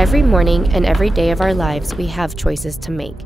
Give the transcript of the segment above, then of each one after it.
Every morning and every day of our lives, we have choices to make.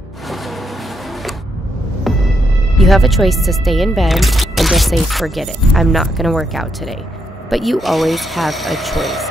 You have a choice to stay in bed and just say, forget it, I'm not going to work out today. But you always have a choice.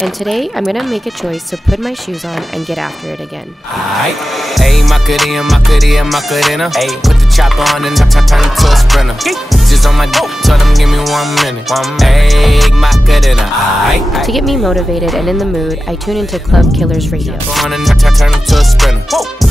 And today, I'm going to make a choice to put my shoes on and get after it again. Aight, ayy, Macarena, Macarena, Macarena. Ayy, put the chopper on and turn turn it to a sprinter. Just on my oh. dope, tell them give me one minute. One minute. Ayy, Macarena, aight. To get me motivated and in the mood, I tune into Club Killers Radio. On and turn turn it to a sprinter.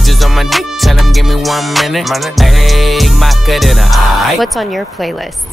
Just on my dick, tell them give me one minute. Ayy, Macarena, aight. What's on your playlist?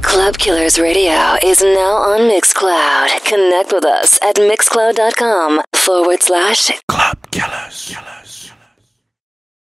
Club Killers Radio is now on Mixcloud. Connect with us at mixcloud.com forward slash Club Killers.